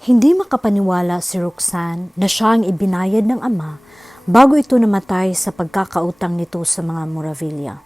Hindi makapaniwala si Roxanne na siya ang ibinayad ng ama bago ito namatay sa pagkakautang nito sa mga Moravilla.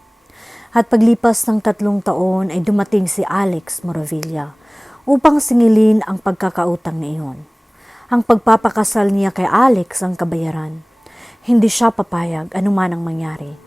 At paglipas ng tatlong taon ay dumating si Alex Moravilla upang singilin ang pagkakautang na iyon. Ang pagpapakasal niya kay Alex ang kabayaran. Hindi siya papayag anuman ang mangyari.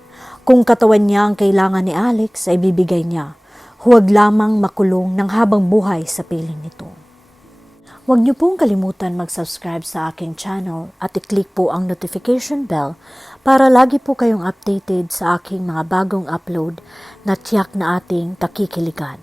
Kung katawan niya ang kailangan ni Alex ay bibigay niya. Huwag lamang makulong ng habang buhay sa piling nito. Huwag niyo pong kalimutan mag-subscribe sa aking channel at i-click po ang notification bell para lagi po kayong updated sa aking mga bagong upload na tiyak na ating kakikiligan.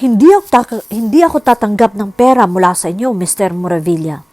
Hindi ako, tak- hindi ako tatanggap ng pera mula sa inyo, Mr. Moravilla.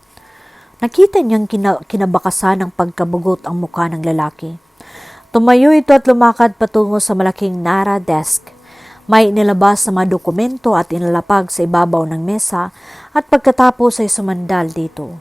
Nakita niyang kina- kinabakasan ng pagkabugot ang mukha ng lalaki. Tumayo ito at lumakad patungo sa malaking Nara desk. May inilabas na mga dokumento at inalapag sa ibabaw ng mesa at pagkatapos ay sumandal dito.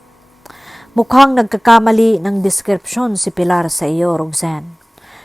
Mukhang nagkakamali ng description si Pilar sa iyo, Roxanne.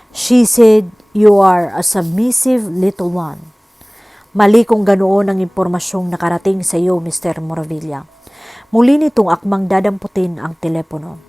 She said, you are a submissive little one. Mali kung ganoon ang impormasyong nakarating sa iyo, Mr. Moravilla. Muli nitong akmang dadamputin ang telepono.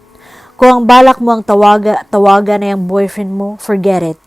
Kung ang balak mo ang tawaga, tawagan na yung boyfriend mo, forget it.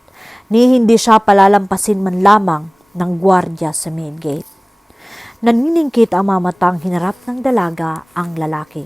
Ni hindi siya palalampasin man lamang ng gwardya sa main gate. Naniningkit ang mga matang hinarap ng dalaga ang lalaki.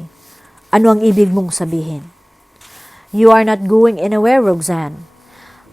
Ano ang ibig mong sabihin? You are not going anywhere, Roxanne.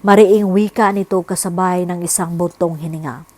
Mariing wika nito kasabay ng isang butong hininga.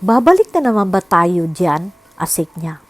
Babalik na naman ba tayo diyan? Asik niya.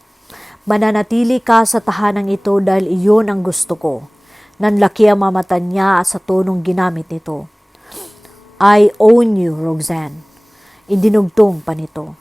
Mananatili ka sa tahanang ito dahil iyon ang gusto ko. Nanlaki ang mamata niya sa tonong ginamit nito. I own you, Roxanne. Idinugtong pa nito.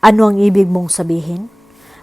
Ano ang ibig mong sabihin?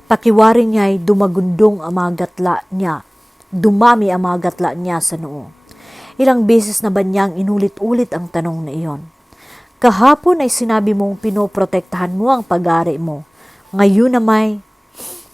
Pakiwari niya ay dumagundong ang mga gatla niya. Dumami ang mga gatla niya sa noo. Ilang beses na ba niyang inulit-ulit ang tanong na iyon? Kahapon ay sinabi mong pinoprotektahan mo ang pag-aari mo. Ngayon na may,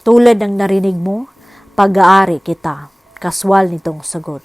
tulad ng narinig mo, pag-aari kita. Kaswal nitong sagot.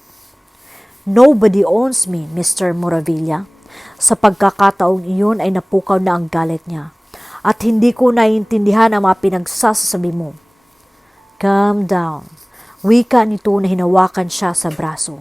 Nobody owns me, Mr. Moravilla. Sa pagkakataong iyon ay napukaw na ang galit niya. At hindi ko naiintindihan ang mga pinagsasabi mo. Calm down. Wika nito na hinawakan siya sa braso.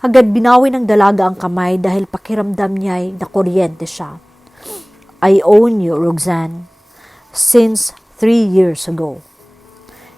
Agad binawi ng dalaga ang kamay dahil pakiramdam niya ay nakuryente siya. I own you, Roxanne, since three years ago.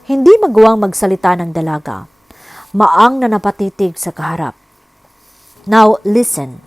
Hindi magawang magsalita ng dalaga. Maang na napatitig sa kaharap. Now, listen.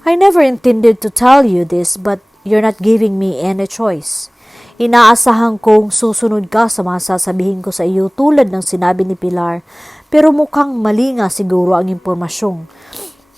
I never intended to tell you this but you're not giving me any choice. Inaasahan kong susunod ka sa mga sasabihin ko sa iyo tulad ng sinabi ni Pilar pero mukhang mali nga siguro ang impormasyong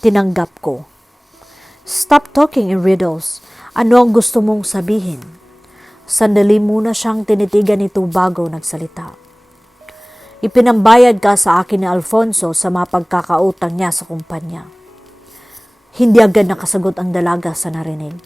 tinanggap ko. Stop talking in riddles. Ano ang gusto mong sabihin? Sandali muna siyang tinitigan nito bago nagsalita. Ipinambayad ka sa akin ni Alfonso sa mga pagkakautang niya sa kumpanya. Hindi agad nakasagot ang dalaga sa narinig.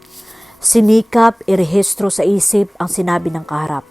Sinikap, irehistro sa isip ang sinabi ng kaharap.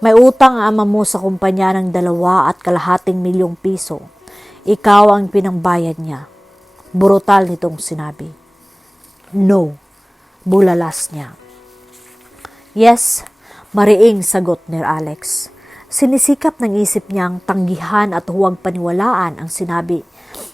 May utang ang ama mo sa kumpanya ng dalawa at kalahating milyong piso. Ikaw ang pinambayad niya. Brutal nitong sinabi. No, bulalas niya. Yes, mariing sagot ni Alex. Sinisikap ng isip niyang tanggihan at huwag paniwalaan ang sinabi,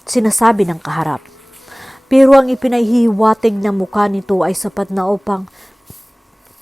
sinasabi ng kaharap. Pero ang ipinahihiwatig ng mukha nito ay sapat na upang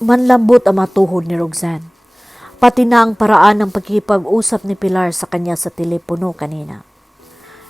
manlambot ang matuhod ni Roxanne. Pati na ang paraan ng pagkipag-usap ni Pilar sa kanya sa telepono kanina.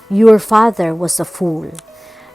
Your father was a fool.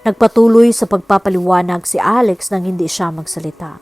Nagpatuloy sa pagpapaliwanag si Alex nang hindi siya magsalita.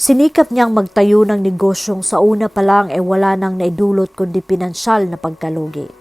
Sinikap niyang magtayo ng negosyong sa una pa lang ay wala nang naidulot kundi pinansyal na pagkalugi.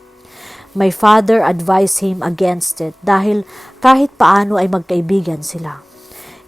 My father advised him against it dahil kahit paano ay magkaibigan sila.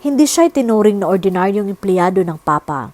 Hindi siya tinuring na ordinaryong empleyado ng papa.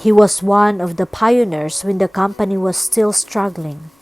He was one of the pioneers when the company was still struggling.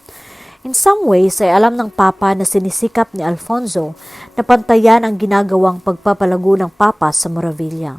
In some ways ay alam ng papa na sinisikap ni Alfonso na pantayan ang ginagawang pagpapalago ng papa sa Moravilla.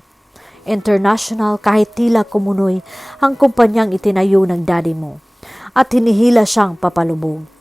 International kahit tila kumunoy ang kumpanyang itinayo ng daddy mo at hinihila siyang papalubog.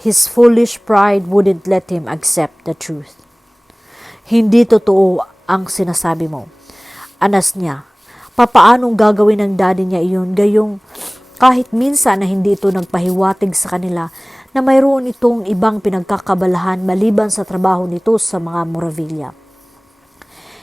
His foolish pride wouldn't let him accept the truth. Hindi totoo ang sinasabi mo. Anas niya, papaanong gagawin ng daddy niya iyon gayong kahit minsan na hindi ito nagpahiwatig sa kanila na mayroon itong ibang pinagkakabalahan maliban sa trabaho nito sa mga Moravilla.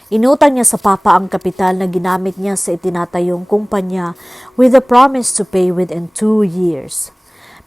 Inutang niya sa papa ang kapital na ginamit niya sa itinatayong kumpanya with a promise to pay within two years.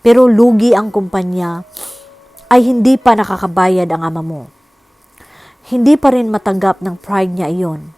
Pero lugi ang kumpanya ay hindi pa nakakabayad ang ama mo. Hindi pa rin matanggap ng pride niya iyon.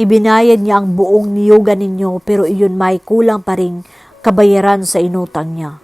Ibinayad niya ang buong niyugan ninyo pero iyon may kulang pa rin kabayaran sa inutang niya.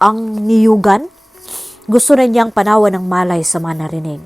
Ang niyugan? Gusto na niyang panawan ng malay sa mga narinig.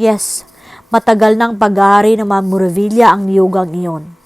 Yes, matagal ng pag-aari ng mga Muravilla ang niyugang iyon.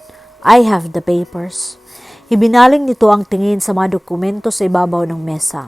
I have the papers. Ibinaling nito ang tingin sa mga dokumento sa ibabaw ng mesa.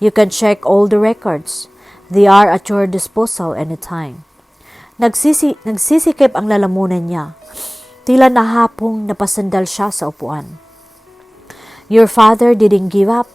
You can check all the records. They are at your disposal anytime. Nagsisi, nagsisikip ang lalamunan niya. Tila nahapong napasandal siya sa upuan. Your father didn't give up.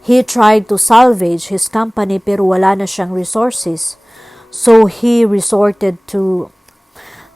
He tried to salvage his company pero wala na siyang resources. So he resorted to...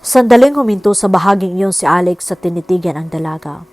Sandaling huminto sa bahaging iyon si Alex sa tinitigan ang dalaga.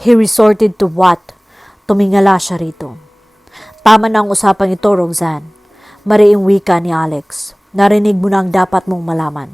He resorted to what? Tumingala siya rito. Tama na ang usapang ito, Roxanne. Mariing wika ni Alex. Narinig mo na ang dapat mong malaman.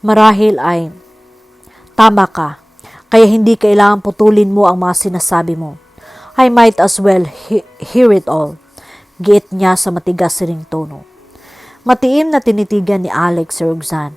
Marahil ay, tama ka, kaya hindi kailangan putulin mo ang mga sinasabi mo. I might as well he- hear it all. Giit niya sa matigas ring tono. Matiim na tinitigan ni Alex si Roxanne.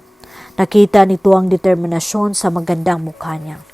Nakita nito ang determinasyon sa magandang mukha niya.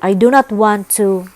I do not want to...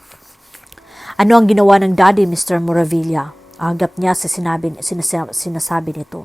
Ano ang ginawa ng daddy, Mr. Moravilla? Agap niya sa sinabi, sinasa, sinasabi nito.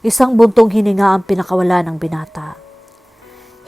Isang buntong hininga ang pinakawala ng binata.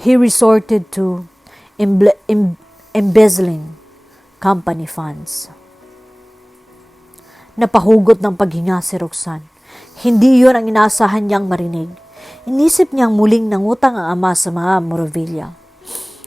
He resorted to emble- em- embezzling company funds. Napahugot ng paghinga si Roxanne. Hindi yon ang inaasahan niyang marinig. Inisip niyang muling nangutang ang ama sa mga Moravilla.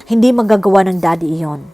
Hindi magagawa ng daddy iyon.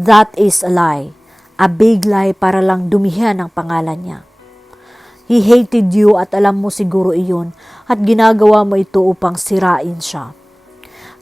That is a lie. A big lie para lang dumihan ang pangalan niya. He hated you at alam mo siguro iyon at ginagawa mo ito upang sirain siya.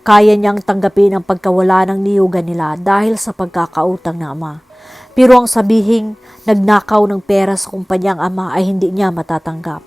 Kaya niyang tanggapin ang pagkawala ng niyugan nila dahil sa pagkakautang ng ama. Pero ang sabihing nagnakaw ng pera sa kumpanyang ama ay hindi niya matatanggap.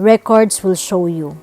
Records will show you.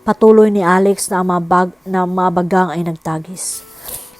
Patuloy ni Alex na ang mabag, na mabagang ay nagtagis.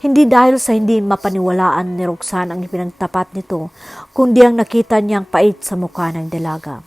Hindi dahil sa hindi mapaniwalaan ni Roxanne ang ipinagtapat nito, kundi ang nakita niyang pait sa mukha ng dalaga.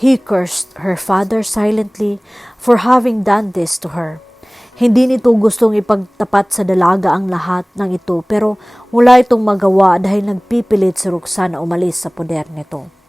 He cursed her father silently for having done this to her. Hindi nito gustong ipagtapat sa dalaga ang lahat ng ito pero wala itong magawa dahil nagpipilit si Roxanne na umalis sa poder nito.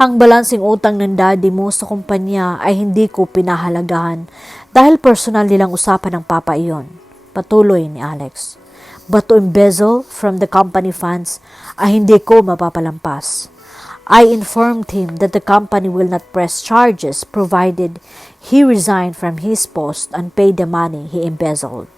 Ang balansing utang ng daddy mo sa kumpanya ay hindi ko pinahalagahan dahil personal nilang usapan ng papa iyon. Patuloy ni Alex. But to embezzle from the company funds ay hindi ko mapapalampas. I informed him that the company will not press charges provided he resigned from his post and paid the money he embezzled.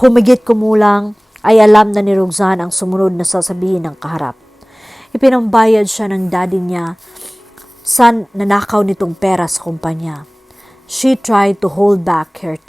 Humigit kumulang ay alam na ni Roxanne ang sumunod na sasabihin ng kaharap. Ipinambayad siya ng daddy niya sa nanakaw nitong pera sa kumpanya. She tried to hold back her,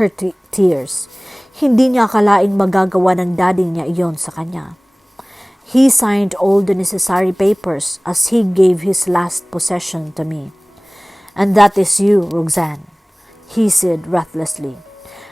her tears. Hindi niya akalaing magagawa ng daddy niya iyon sa kanya. He signed all the necessary papers as he gave his last possession to me. And that is you, Roxanne, he said breathlessly.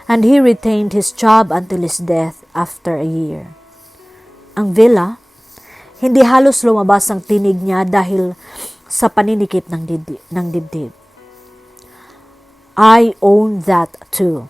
And he retained his job until his death after a year. Ang villa, hindi halos lumabas ang tinig niya dahil sa paninikip ng dibdib. Ng dibdib. I own that too.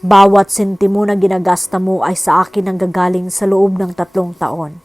Bawat sentimo na ginagasta mo ay sa akin ang gagaling sa loob ng tatlong taon.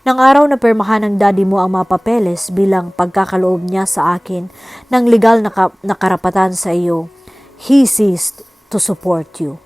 Nang araw na permahan ng daddy mo ang mga papeles bilang pagkakaloob niya sa akin ng legal na, ka- na karapatan sa iyo, he ceased to support you.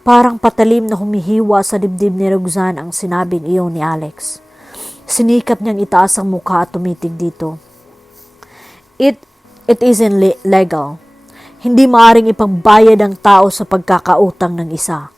Parang patalim na humihiwa sa dibdib ni Roxanne ang sinabing iyon ni Alex. Sinikap niyang itaas ang mukha at tumitig dito. It, it isn't le- legal. Hindi maaring ipangbayad ang tao sa pagkakautang ng isa.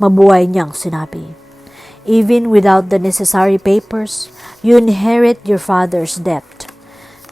Mabuhay niyang sinabi. Even without the necessary papers, you inherit your father's debt.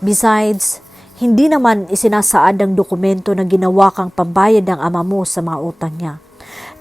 Besides, hindi naman isinasaad ang dokumento na ginawa kang pambayad ng ama mo sa mga utang niya.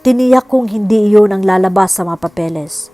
Tiniyak kong hindi iyon ang lalabas sa mga papeles.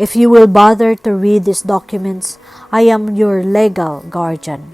If you will bother to read these documents, I am your legal guardian.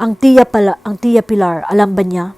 Ang tiya, pala, ang tiya Pilar, alam ba niya?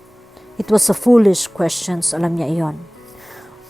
It was a foolish questions, alam niya iyon.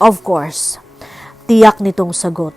Of course, tiyak nitong sagot.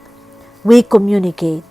We communicate.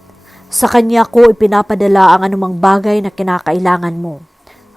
Sa kanya ko ipinapadala ang anumang bagay na kinakailangan mo.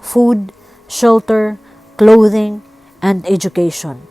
Food, shelter, clothing, and education.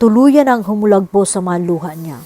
Tuluyan ang humulagpo sa mga luha niya.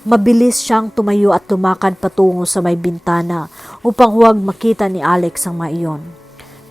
Mabilis siyang tumayo at tumakad patungo sa may bintana upang huwag makita ni Alex ang mga iyon.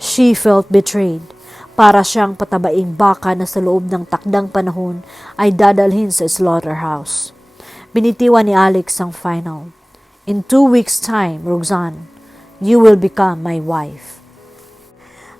She felt betrayed. Para siyang patabaing baka na sa loob ng takdang panahon ay dadalhin sa slaughterhouse. Binitiwan ni Alex ang final. In two weeks' time, Roxanne, you will become my wife.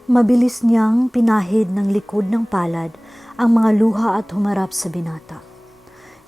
Mabilis niyang pinahid ng likod ng palad ang mga luha at humarap sa binata.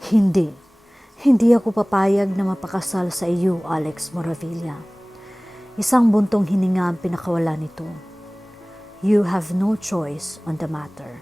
Hindi. Hindi ako papayag na mapakasal sa iyo, Alex Moravilla. Isang buntong hininga ang pinakawala nito. You have no choice on the matter.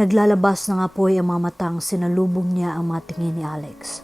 Naglalabas na nga po ang mga matang sinalubong niya ang mga tingin ni Alex.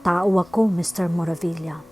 Tao ako, Mr. Moravilla.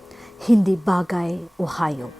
Hindi bagay o hayop.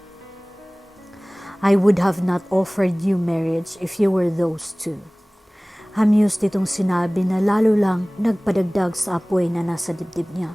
I would have not offered you marriage if you were those two. Amused itong sinabi na lalo lang nagpadagdag sa apoy na nasa dibdib niya.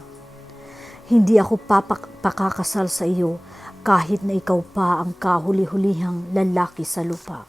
Hindi ako papak pakakasal sa iyo kahit na ikaw pa ang kahuli-hulihang lalaki sa lupa.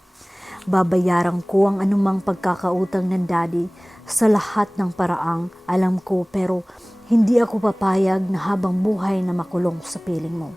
Babayaran ko ang anumang pagkakautang ng daddy sa lahat ng paraang alam ko pero hindi ako papayag na habang buhay na makulong sa piling mo.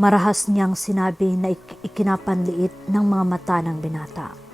Marahas niyang sinabi na ik- ikinapanliit ng mga mata ng binata.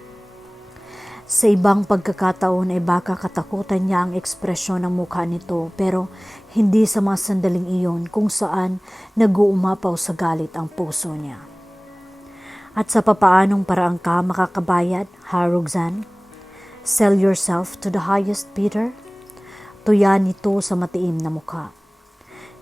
Sa ibang pagkakataon ay baka katakutan niya ang ekspresyon ng mukha nito pero hindi sa mga sandaling iyon kung saan nag-uumapaw sa galit ang puso niya. At sa papaanong paraang ka makakabayad, ha Roxanne? Sell yourself to the highest bidder? Tuya nito sa matiim na mukha.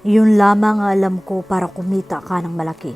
Iyon lamang ang alam ko para kumita ka ng malaki.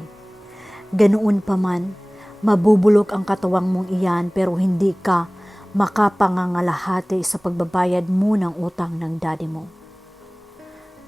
Ganoon pa man, mabubulok ang katawang mong iyan pero hindi ka makapangangalahati sa pagbabayad mo ng utang ng daddy mo.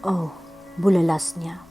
Oh, bulalas niya.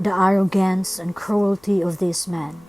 The arrogance and cruelty of this man.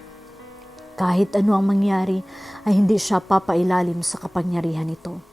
Kahit ano ang mangyari ay hindi siya papailalim sa kapangyarihan nito.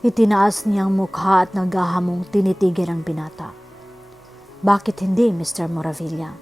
Itinaas niyang mukha at nagahamong tinitigan ang binata. Bakit hindi, Mr. Moravilla?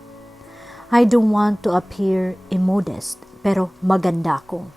I don't want to appear immodest, pero maganda ako.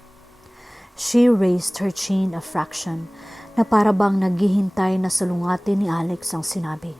She raised her chin a fraction na para bang naghihintay na salungatin ni Alex ang sinabi.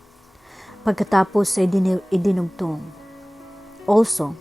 Pagkatapos ay din- idinugtong. Also,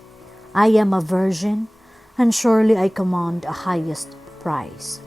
I am a virgin and surely I command a highest price.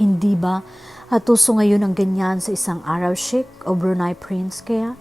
Hindi ba at uso ngayon ang ganyan sa isang Arab Sheikh o Brunei Prince kaya?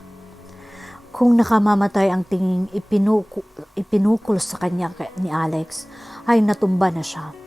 Kung nakamamatay ang tinging ipinuku, ipinukol sa kanya ni Alex, ay natumba na siya.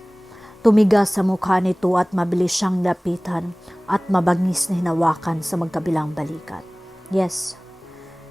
Tumigas sa mukha nito at mabilis siyang lapitan at mabangis na hinawakan sa magkabilang balikat. Yes,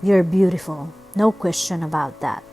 you're beautiful. No question about that.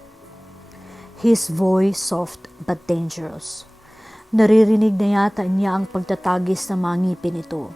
His voice soft but dangerous. Naririnig na yata niya ang pagtatagis ng mga ngipin nito.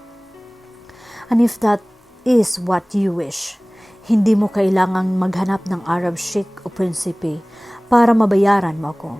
And if that is what you wish, hindi mo kailangang maghanap ng Arab sheikh o prinsipe para mabayaran mo ako.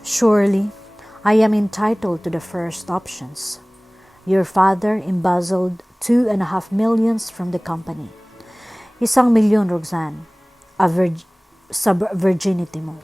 Surely, I am entitled to the first options. Your father embezzled two and a half millions from the company. Isang milyon, Roxanne, a virg- sa vir- virginity mo.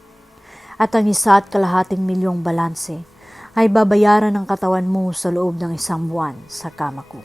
At ang isa at kalahating milyong balanse ay babayaran ng katawan mo sa loob ng isang buwan sa kama ko.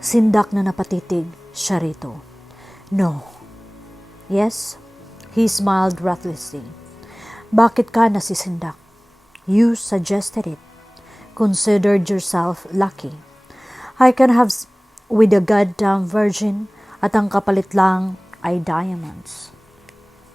Sindak na napatitig siya rito. No. Yes? He smiled breathlessly. Bakit ka nasisindak? You suggested it. Considered yourself lucky. I can have with a goddamn virgin at ang kapalit lang ay diamonds.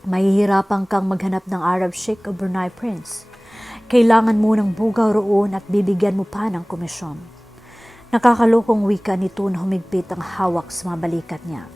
Mahihirapan kang maghanap ng Arab Sheikh o Brunei Prince. Kailangan mo ng bugaw roon at bibigyan mo pa ng komisyon. Nakakalokong wika nito na humigpit ang hawak sa mga balikat niya.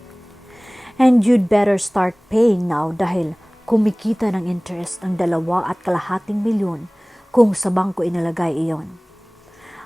And you'd better start paying now dahil kumikita ng interest ang dalawa at kalahating milyon kung sa bangko inalagay iyon.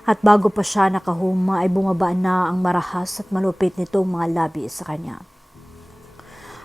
At bago pa siya nakahuma ay bumaba na ang marahas at malupit nitong mga labi sa kanya.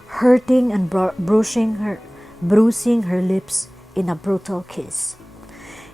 hurting and bru- bruising her, bruising her lips in a brutal kiss.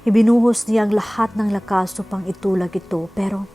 Ibinuhos niya ang lahat ng lakas upang itulag ito pero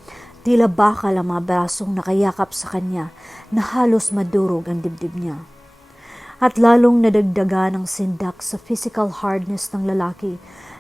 tila bakal ang mga brasong nakayakap sa kanya na halos madurog ang dibdib niya. At lalong nadagdaga ng sindak sa physical hardness ng lalaki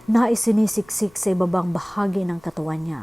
na isinisiksik sa ibabang bahagi ng katawan niya.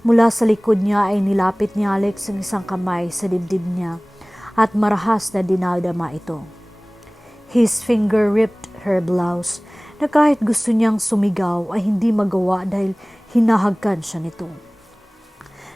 Mula sa likod niya ay nilapit ni Alex ang isang kamay sa dibdib niya at marahas na dinadama ito. His finger ripped her blouse na kahit gusto niyang sumigaw ay hindi magawa dahil hinahagkan siya nito.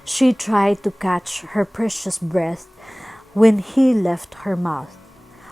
She tried to catch her precious breath when he left her mouth.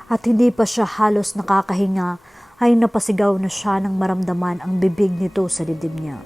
At hindi pa siya halos nakakahinga ay napasigaw na siya nang maramdaman ang bibig nito sa dibdib niya,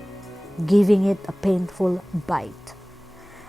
giving it a painful bite.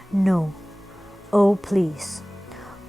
No. Oh, please.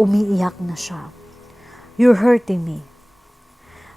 Umiiyak na siya. You're hurting me.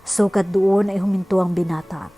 Sukat doon ay huminto ang binata.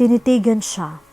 Tinitigan siya.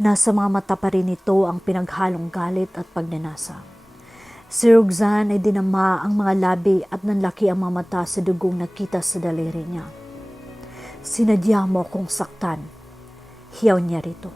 Nasa mga mata pa rin ito ang pinaghalong galit at pagnanasa. Si Roxanne ay dinama ang mga labi at nanlaki ang mga mata sa dugong nakita sa daliri niya. Sinadya mo akong saktan. Hiyaw niya rito.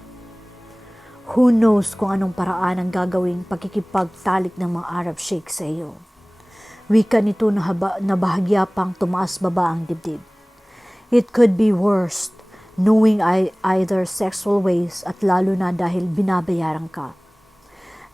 Who knows kung anong paraan ang gagawing pagkikipagtalik ng mga Arab Sheikh sa iyo. Wika nito na, haba, na bahagya pang tumaas baba ang dibdib. It could be worse knowing I, either sexual ways at lalo na dahil binabayaran ka.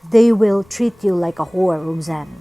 They will treat you like a whore, Roxanne.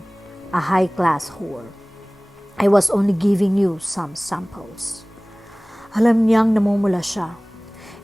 A high-class whore. I was only giving you some samples. Alam niyang namumula siya.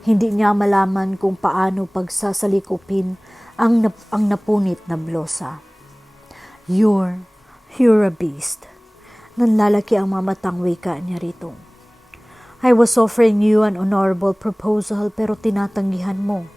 Hindi niya malaman kung paano pagsasalikupin ang, nap- ang napunit na blosa. You're, you're a beast. Nanlalaki ang mamatang wika niya rito. I was offering you an honorable proposal pero tinatanggihan mo.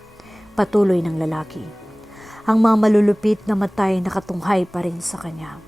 Patuloy ng lalaki. Ang mga malulupit na matay nakatunghay pa rin sa kanya.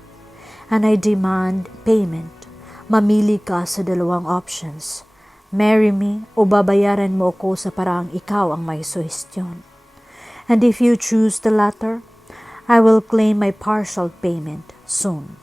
And I demand payment. Mamili ka sa dalawang options. Marry me o babayaran mo ako sa paraang ikaw ang may suhestyon. And if you choose the latter, I will claim my partial payment soon.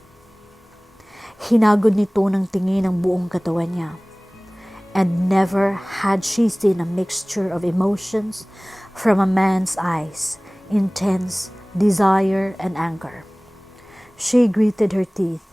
Hinagod nito ng tingin ang buong katawan niya and never had she seen a mixture of emotions from a man's eyes intense desire and anger. She gritted her teeth.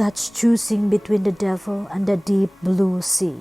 That's choosing between the devil and the deep blue sea.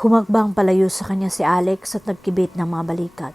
Humakbang palayo sa kanya si Alex at nagkibit ng mga balikat.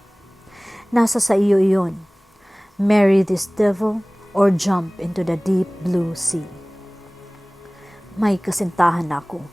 Nasa sa iyo iyon. Marry this devil or jump into the deep blue sea. May kasintahan ako.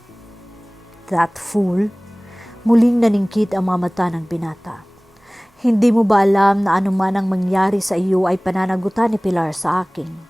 That fool. Muling naningkit ang mga mata ng binata. Hindi mo ba alam na anuman ang mangyari sa iyo ay pananagutan ni Pilar sa akin?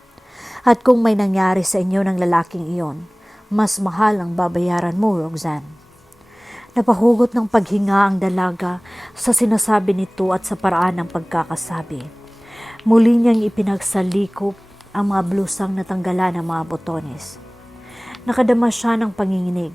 At kung may nangyari sa inyo ng lalaking iyon, mas mahal ang babayaran mo, Roxanne. Napahugot ng paghinga ang dalaga sa sinasabi nito at sa paraan ng pagkakasabi. Muli niyang ipinagsalikop ang mga blusang natanggalan ng mga botones. Nakadama siya ng panginginig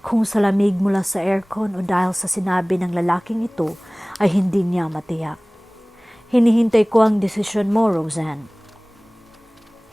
kung sa lamig mula sa aircon o dahil sa sinabi ng lalaking ito ay hindi niya matiyak. Hinihintay ko ang desisyon mo, Roseanne.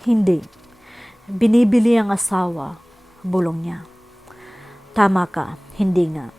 Hindi. Binibili ang asawa, bulong niya. Tama ka, hindi nga.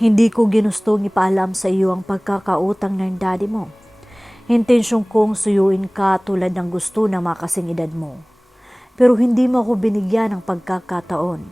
Hindi ko ginustong ipaalam sa iyo ang pagkakautang ng daddy mo. Intensyon kong suyuin ka tulad ng gusto ng makasing edad mo. Pero hindi mo ako binigyan ng pagkakataon.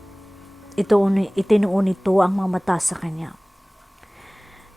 Ito, itinuon ito ang mga mata sa kanya.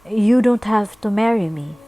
You don't have to marry me.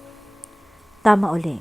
Tama uli.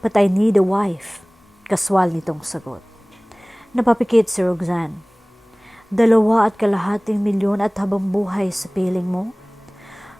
But I need a wife. Kaswal nitong sagot. Napapikit si Roxanne. Dalawa at kalahating milyon at habang buhay sa piling mo?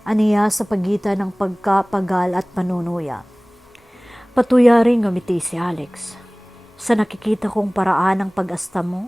Aniya sa pagitan ng pagkapagal at panunuya. Patuyaring ngumiti si Alex. Sa nakikita kong paraan ng pag-asta mo,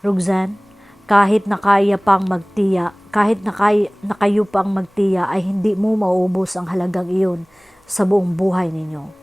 Roxanne, kahit nakaya pang magtiya, kahit nakay, nakayo pang magtiya ay hindi mo maubos ang halagang iyon sa buong buhay ninyo.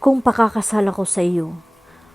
Kung pakakasal ako sa iyo,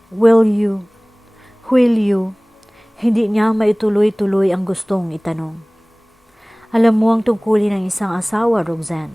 will you, will you, hindi niya maituloy-tuloy ang gustong itanong. Alam mo ang tungkulin ng isang asawa, Roxanne.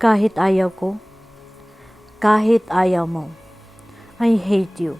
Kahit ayaw ko, kahit ayaw mo, I hate you.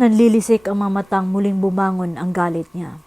Nanlilisik ang mga muling bumangon ang galit niya.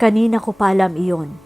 Kanina ko pa alam iyon.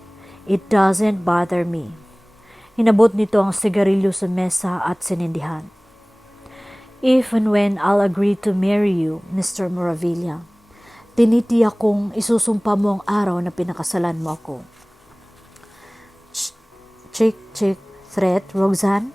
It doesn't bother me. Inabot nito ang sigarilyo sa mesa at sinindihan. If and when I'll agree to marry you, Mr. Moravilla, tinitiyak kong isusumpa mo ang araw na pinakasalan mo ako. Ch- Chick, chick, threat, Roxanne?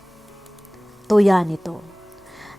Tuya nito.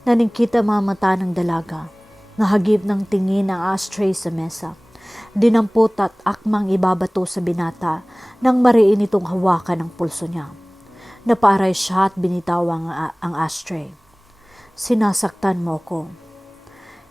Naningkita mga mata ng dalaga. Nahagip ng tingin ang ashtray sa mesa. Dinampot at akmang ibabato sa binata nang mariin itong hawakan ng pulso niya. Napaaray siya at binitaw ang, ang ashtray. Sinasaktan mo ko.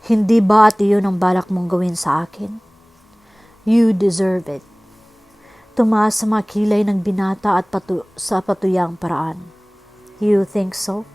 Hindi ba at iyon ang balak mong gawin sa akin? You deserve it. Tumaas sa mga kilay ng binata at patu- sa patuyang paraan. You think so?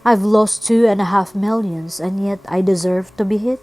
I've lost two and a half millions and yet I deserve to be hit?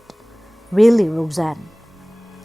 Really, Roxanne?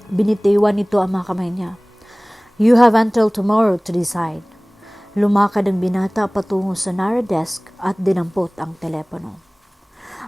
Binitiwan nito ang mga kamay niya. You have until tomorrow to decide. Lumakad ang binata patungo sa narrow desk at dinampot ang telepono.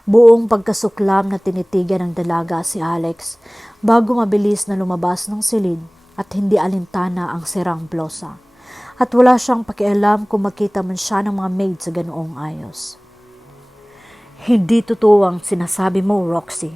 Buong pagkasuklam na tinitigan ng dalaga si Alex bago mabilis na lumabas ng silid at hindi alintana ang sirang blosa. At wala siyang pakialam kung makita man siya ng mga maid sa ganoong ayos. Hindi totoo ang sinasabi mo, Roxy.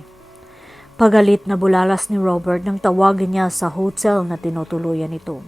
Pagalit na bulalas ni Robert nang tawagan niya sa hotel na tinutuluyan nito.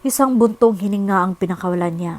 Isang buntong hininga ang pinakawalan niya.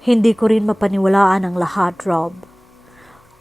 Hindi ko rin mapaniwalaan ang lahat, Rob.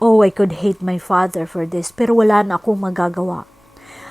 Oh, I could hate my father for this pero wala na akong magagawa.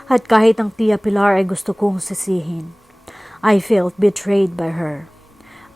At kahit ang Tia Pilar ay gusto kong sisihin, I felt betrayed by her.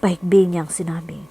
Pahikbi niyang sinabi.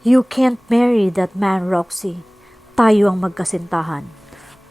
You can't marry that man, Roxy. Tayo ang magkasintahan.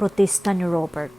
Protesta ni Robert.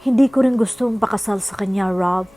Hindi ko rin gustong pakasal sa kanya, Rob.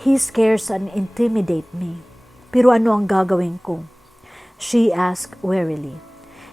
He scares and intimidate me. Pero ano ang gagawin ko? She asked wearily.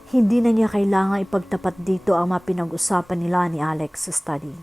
Hindi na niya kailangan ipagtapat dito ang mga pinag-usapan nila ni Alex sa study.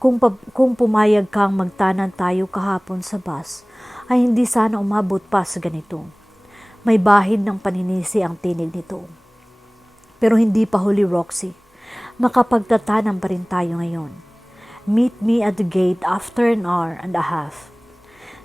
Kung, pa- kung pumayag kang magtanan tayo kahapon sa bus, ay hindi sana umabot pa sa ganito. May bahid ng paninisi ang tinig nito. Pero hindi pa huli Roxy. Makapagtatanan pa rin tayo ngayon. Meet me at the gate after an hour and a half.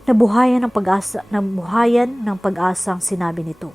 Nabuhayan ng pag-asa, nabuhayan ng pag-asang sinabi nito.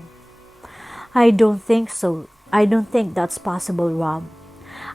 I don't think so. I don't think that's possible, Rob.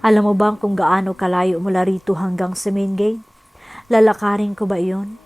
Alam mo bang kung gaano kalayo mula rito hanggang sa main gate? Lalakarin ko ba iyon?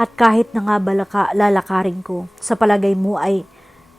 At kahit na nga balaka, lalakarin ko, sa palagay mo ay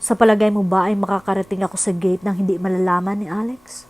sa palagay mo ba ay makakarating ako sa gate nang hindi malalaman ni Alex?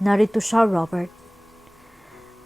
Narito siya, Robert.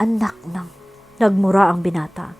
Anak nang, nagmura ang binata.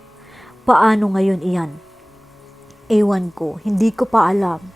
Paano ngayon iyan? Ewan ko, hindi ko pa alam.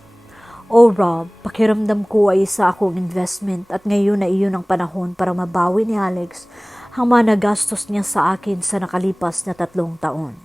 Oh Rob, pakiramdam ko ay isa akong investment at ngayon na iyon ang panahon para mabawi ni Alex ang mga nagastos niya sa akin sa nakalipas na tatlong taon.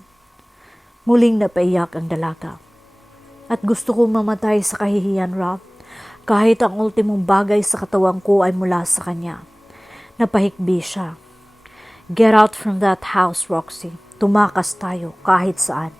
Muling napaiyak ang dalaga. At gusto kong mamatay sa kahihiyan, Rob, kahit ang ultimong bagay sa katawan ko ay mula sa kanya. Napahikbi siya. Get out from that house, Roxy. Tumakas tayo kahit saan.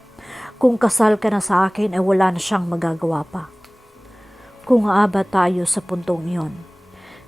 Kung kasal ka na sa akin ay wala na siyang magagawa pa. Kung aaba tayo sa puntong iyon.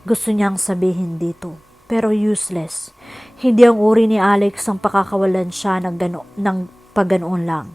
Gusto niyang sabihin dito, pero useless. Hindi ang uri ni Alex ang pakakawalan siya ng, gano- ng paganoon lang.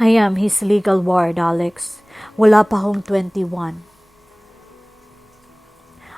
I am his legal ward, Alex. Wala pa akong 21.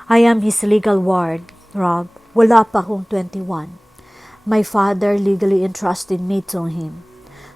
I am his legal ward, Rob. Wala pa akong 21. My father legally entrusted me to him.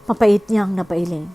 Mapait niyang napailing.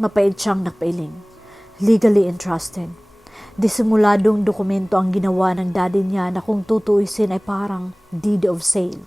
Mapait siyang napailing. Legally entrusted. Disimuladong dokumento ang ginawa ng daddy niya na kung tutuisin ay parang deed of sale.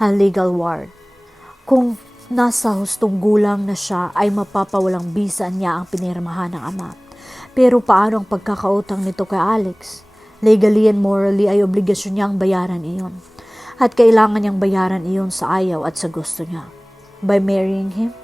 Ang legal ward. Kung nasa hustong gulang na siya ay mapapawalang bisa niya ang pinirmahan ng ama. Pero paano ang pagkakautang nito kay Alex? Legally and morally ay obligasyon niyang bayaran iyon. At kailangan niyang bayaran iyon sa ayaw at sa gusto niya. By marrying him,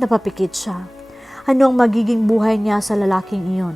napapikit siya. Ano ang magiging buhay niya sa lalaking iyon?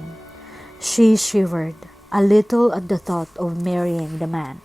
She shivered a little at the thought of marrying the man.